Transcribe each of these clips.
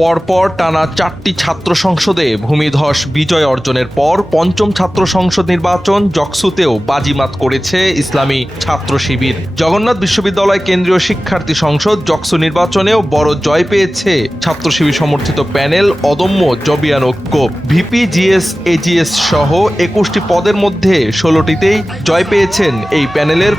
পরপর টানা চারটি ছাত্র সংসদে ভূমিধস বিজয় অর্জনের পর পঞ্চম ছাত্র সংসদ নির্বাচন জকসুতেও বাজিমাত করেছে ইসলামী ছাত্র শিবির। জগন্নাথ বিশ্ববিদ্যালয় কেন্দ্রীয় শিক্ষার্থী সংসদ জকসু নির্বাচনেও বড় জয় পেয়েছে ছাত্র শিবির সমর্থিত প্যানেল অদম্য জবিয়ান ঐক্য। ভিপি, জিএস, এজিএস সহ একুশটি পদের মধ্যে ষোলোটিতেই জয় পেয়েছেন এই প্যানেলের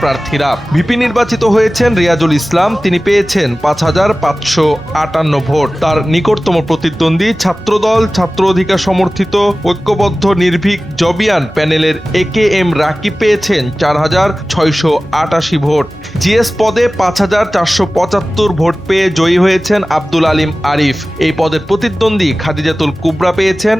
প্রার্থীরা। ভিপি নির্বাচিত হয়েছেন রিয়াজুল ইসলাম, তিনি পেয়েছেন পাঁচ হাজার পাঁচশো আটান্ন ভোট। তার নিকটতম প্রতিদ্বন্দ্বী ছাত্রদল ছাত্র অধিকার সমর্থিত ঐক্যবদ্ধ নির্ভীক জবিয়ান প্যানেলের এ কে এম রাকিব পেয়েছেন চার হাজার ছয়শো আটাশি ভোট। জিএস পদে পাঁচ হাজার চারশো পঁচাত্তর ভোট পেয়ে জয়ী হয়েছেন আব্দুল আলিম আরিফ। এই পদের প্রতিদ্বন্দ্বী খাদিজাতুল কুবরা পেয়েছেন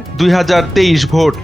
দুই হাজার তেইশ ভোট।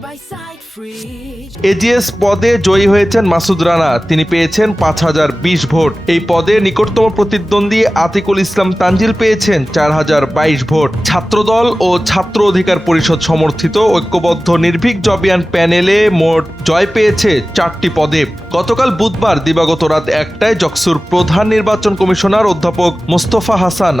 Free. এজিএস পদে জয়ী হয়েছেন মাসুদ রানা। তিনি পেয়েছেন পাঁচ হাজার বিশ ভোট। এই পদে নিকটতম প্রতিদ্বন্দ্বী আতিকুল ইসলাম তানজিল পেয়েছেন চার হাজার বাইশ ভোট। ছাত্রদল ও ছাত্র অধিকার পরিষদ সমর্থিত ঐক্যবদ্ধ নির্ভীক জবিয়ান প্যানেলে মোট জয় পেয়েছে চারটি পদে। গতকাল বুধবার দিবাগত রাত একটায় জকসুর প্রধান নির্বাচন কমিশনার অধ্যাপক মোস্তফা হাসান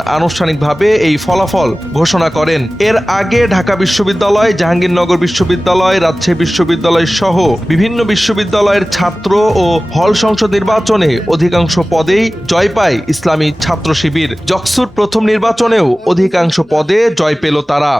আনুষ্ঠানিকভাবে এই ফলাফল ঘোষণা করেন। এর আগে ঢাকা বিশ্ববিদ্যালয়, জাহাঙ্গীরনগর বিশ্ববিদ্যালয়, রাজশাহী বিশ্ববিদ্যালয় সহ বিভিন্ন বিশ্ববিদ্যালয়ের ছাত্র ও হল সংসদ নির্বাচনে অধিকাংশ পদেই জয় পায় ইসলামী ছাত্র শিবির। জকসুর প্রথম নির্বাচনেও অধিকাংশ পদে জয় পেল তারা।